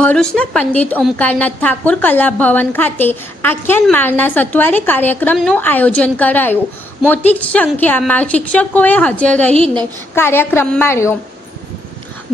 ભરૂચના પંડિત ઓમકારનાથ ઠાકુર કલા ભવન ખાતે આખ્યાન માળના સત્વારે કાર્યક્રમનું આયોજન કરાયું. મોટી સંખ્યામાં શિક્ષકોએ હાજર રહીને કાર્યક્રમ માણ્યો.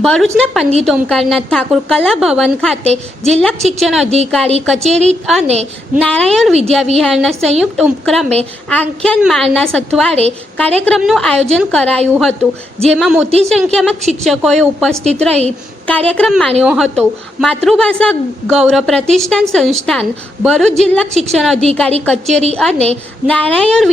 ભરૂચના પંડિત ઓમકારનાથ ઠાકુર કલા ભવન ખાતે જિલ્લા શિક્ષણ અધિકારી કચેરી અને નારાયણ વિદ્યાવિહારના સંયુક્ત ઉપક્રમે આખ્યાન માળના સથવારે કાર્યક્રમનું આયોજન કરાયું હતું, જેમાં મોટી સંખ્યામાં શિક્ષકોએ ઉપસ્થિત રહી કાર્યક્રમ માણ્યો હતો. માતૃભાષા ગૌરવ પ્રતિષ્ઠાન સંસ્થાન, ભરૂચ જિલ્લા શિક્ષણ અધિકારી કચેરી અને નારાયણ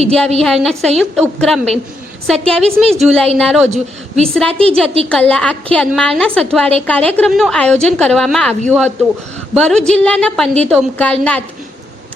વિદ્યાવિહારના સંયુક્ત ઉપક્રમે સત્યાવીસમી જુલાઈના રોજ વિસરાતી જતી કલા આખ્યાન માળના સથવારે કાર્યક્રમનું આયોજન કરવામાં આવ્યું હતું. ભરૂચ જિલ્લાના પંડિત ઓમકારનાથ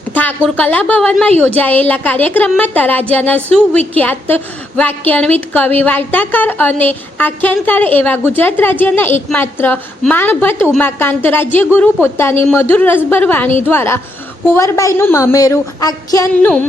ઠાકુર કલાભવનમાં યોજાયેલા કાર્યક્રમમાં તરાજાના સુવિખ્યાત વાક્યાન્વિત કવિ, વાર્તાકાર અને આખ્યાનકાર એવા ગુજરાત રાજ્યના એકમાત્ર માણભટ્ટ ઉમાકાંત રાજ્યગુરુ પોતાની મધુર રસભર વાણી દ્વારા કુંવરબાઈનું મામેરું આખ્યાનનું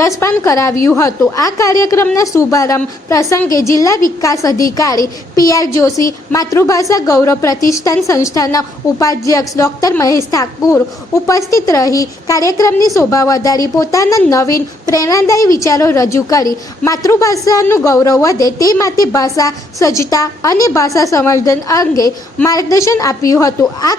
રસપાન કરાવ્યું હતું. આ કાર્યક્રમના શુભારંભ પ્રસંગે જિલ્લા વિકાસ અધિકારી પી આર જોશી, માતૃભાષા ગૌરવ પ્રતિષ્ઠાન સંસ્થાના ઉપાધ્યક્ષ ડૉક્ટર મહેશ ઠાકુર ઉપસ્થિત રહી કાર્યક્રમની શોભા વધારી પોતાના નવીન પ્રેરણાદાયી વિચારો રજૂ કરી. માતૃભાષાનું ગૌરવ વધે તે માટે ભાષા સજ્જતા અને ભાષા સંવર્ધન અંગે માર્ગદર્શન આપ્યું હતું. આ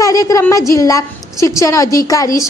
કાર્યક્રમમાં જિલ્લા શિક્ષણ અધિકારી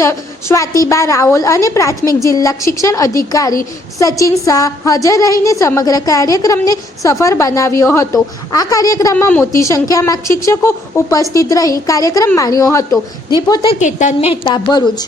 સ્વાતિબા રાઓલ અને પ્રાથમિક જિલ્લા શિક્ષણ અધિકારી સચિન શાહ હાજર રહીને સમગ્ર કાર્યક્રમને સફળ બનાવ્યો હતો. આ કાર્યક્રમમાં મોટી સંખ્યામાં શિક્ષકો ઉપસ્થિત રહી કાર્યક્રમ માણ્યો હતો. રિપોર્ટર કેતન મહેતા, ભરૂચ.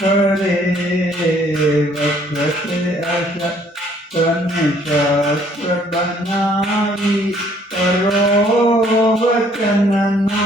કરે તને શસ્ત્ર બનાવી કરો વચનનો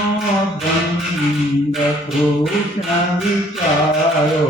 વિચારો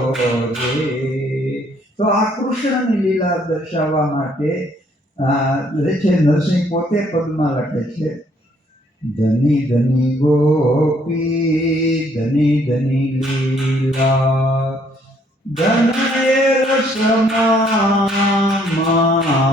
રે તો આ કૃષ્ણની લીલા દર્શાવવા માટે છે નરસિંહ પોતે પદમાં લખે છે, ધની ધની ગોપી, ધની ધની લીલા, ધનય રસમાં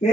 કે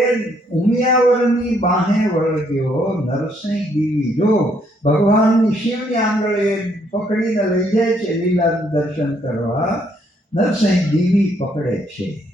ઉમિયાવરની બાહે વળગ્યો નરસિંહ દેવી જો ભગવાનની શિવની આંગળે પકડીને લઈ જાય છે લીલા દર્શન કરવા, નરસિંહ દેવી પકડે છે.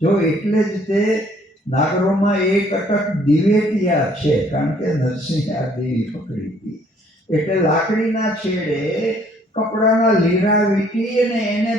જો એટલે જ તે નાગરોમાં એક અટક દિવેટિયા છે, કારણ કે નરસિંહ આ દેવી પકડી હતી. એટલે લાકડીના છેડે કપડાના લીરા વીટી અને એને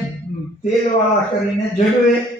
તેલવાળા કરીને જડવે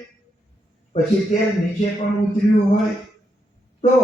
પછી તેલ નીચે પણ ઉતર્યું હોય, તો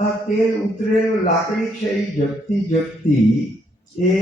આ તેલ ઉતરેલું લાકડી છે એ જપતી જપતી એ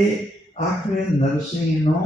આખરે નરસિંહનો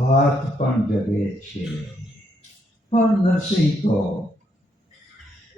હાથ પણ જગે છે. પણ નરસિંહ તો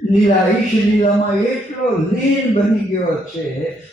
લીલા ઈશ લીલામાં એટલો લીન બની ગયો છે.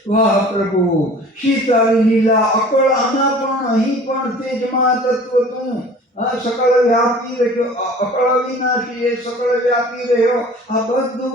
વાહ પ્રભુ, શીતળ લીલા અકળ આના પણ અહીં પણ તેજમાં તત્વ તું સકળ વ્યાપી રહ્યો અકળ અવિનાશી એ સકળ વ્યાપી રહ્યો. આ બધું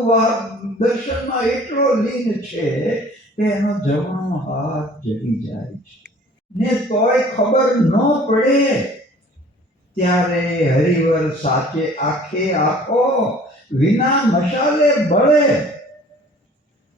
દર્શનમાં એટલો લીન છે કે એનો જવાનો હાથ જડી જાય છે. ને તોય ખબર ન પડે ત્યારે હરિવર સાચે આખે આખો વિના મશાલે બળે.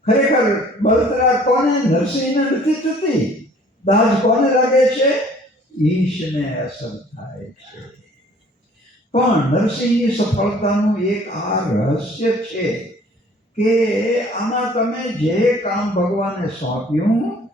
ખરેખર બળતરા કોને નરસિંહને નથી થતી? દાજ કોને લાગે છે? ઈશને અસર થાય છે પણ નરસિંહની સફળતાનું એક આ રહસ્ય છે કે આમાં તમે જે કામ ભગવાને સોંપ્યું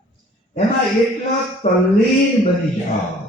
એમાં એટલા તલ્લીન બની જાઓ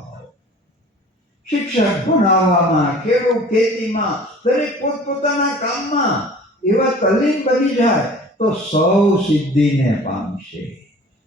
શિક્ષક ભણાવવામાં ખેડૂત ખેતીમાં દરેક પોતપોતાના કામમાં એવા તલ્લીન બની જાય તો સૌ સિદ્ધિને પામશે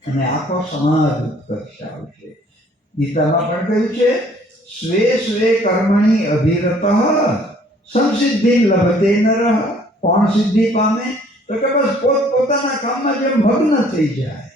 અને આખો સમાજ ઉત્કર્ષ આવશે ગીતામાં પણ કહ્યું છે, સ્વે સ્વે કર્મણી અભિરત, સંસિદ્ધિ લભતે નરઃ, કોણ સિદ્ધિ પામે? તો કે બસ પોત પોતાના કામમાં જેમ મગ્ન થઈ જાય.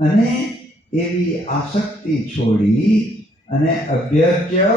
અને એવી આસક્તિ છોડી અને અભ્યર્ચ્ય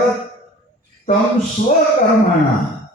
તમ સ્વકર્મણા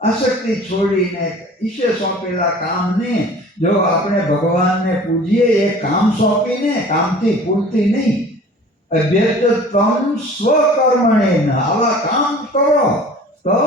આસક્તિ છોડીને ઈશ્વર સોંપેલા કામને, જો આપણે ભગવાનને પૂજીએ, એ કામ સોંપીને કામથી પૂરતી નહીં. અભ્યર્થ તમ સ્વકર્મણે આવા કામ કરો તો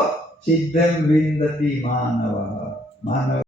સિદ્ધમ વિંદતી માનવ માનવ.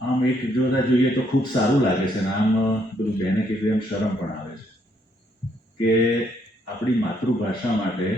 આમ એક જોતા જોઈએ તો ખૂબ સારું લાગે છે ને આમ પેલું બેને કીધું એમ શરમ પણ આવે છે. કે આપણી માતૃભાષા માટે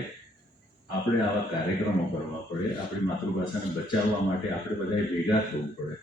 આપણે આવા કાર્યક્રમો કરવા પડે, આપણી માતૃભાષાને બચાવવા માટે આપણે બધાએ ભેગા થવું પડે.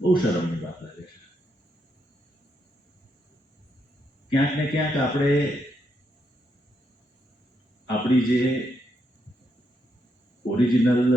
બહુ શરમની વાત લાગે છે. ક્યાંક ને ક્યાંક આપણે આપણી જે ઓરિજિનલ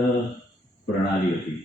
પ્રણાલી હતી,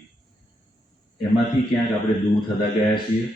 એમાંથી ક્યાંક આપણે દૂર થતા ગયા છીએ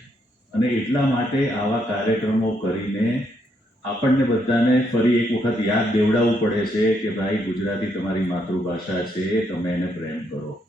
અને એટલા માટે આવા કાર્યક્રમો કરીને આપણને બધાને ફરી એક વખત યાદ દેવડાવવું પડે છે કે ભાઈ, ગુજરાતી તમારી માતૃભાષા છે, તમે એને પ્રેમ કરો.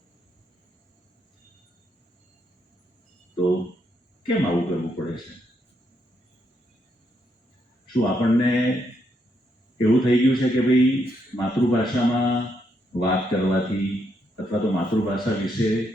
તો કેમ આવું કરવું પડે છે? શું આપણને એવું થઈ ગયું છે કે ભાઈ માતૃભાષામાં વાત કરવાથી અથવા તો માતૃભાષા વિશે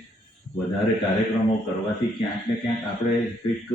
વધારે કાર્યક્રમો કરવાથી ક્યાંક ને ક્યાંક આપણે કંઈક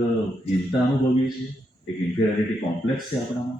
ચિંતા અનુભવીએ છીએ? એક ઇન્ફિરિયરિટી કોમ્પ્લેક્સ છે આપણામાં?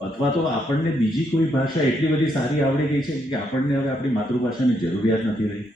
અથવા તો આપણને બીજી કોઈ ભાષા એટલી બધી સારી આવડી ગઈ છે કે આપણને હવે આપણી માતૃભાષાની જરૂરિયાત નથી રહી?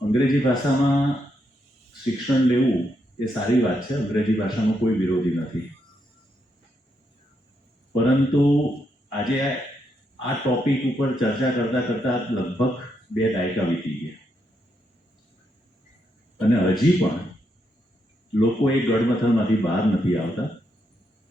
અંગ્રેજી ભાષામાં શિક્ષણ લેવું એ સારી વાત છે. અંગ્રેજી ભાષાનો કોઈ વિરોધી નથી. પરંતુ આજે આ ટોપિક ઉપર ચર્ચા કરતા કરતા લગભગ બે દાયકા વીતી ગયા. અને હજી પણ લોકો એ ગડમથલમાંથી બહાર નથી આવતા.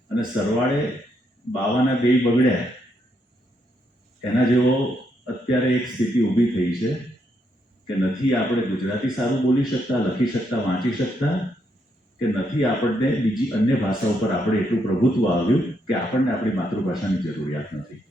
અને સરવાળે બાવાના દેહ બગડ્યા. એના જેવો અત્યારે એક સ્થિતિ ઊભી થઈ છે. કે નથી આપણે ગુજરાતી સારું બોલી શકતા, લખી શકતા, વાંચી શકતા, કે નથી આપણને બીજી અન્ય ભાષા ઉપર આપણે એટલું પ્રભુત્વ આવ્યું કે આપણને આપણી માતૃભાષાની જરૂરિયાત નથી.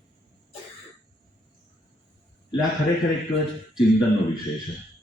એટલે આ ખરેખર એક ચિંતનનો વિષય છે.